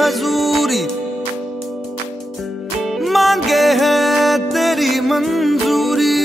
हजूरी। मांगे है तेरी मंजूरी।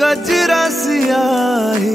कजरा सियाही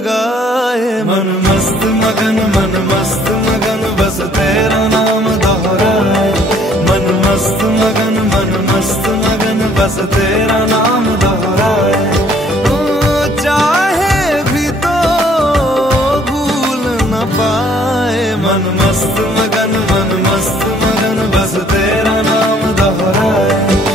लगाए मन मस्त मगन मस्त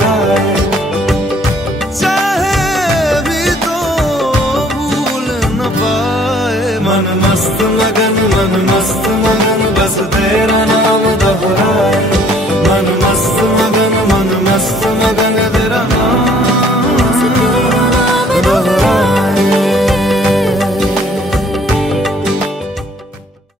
Bye.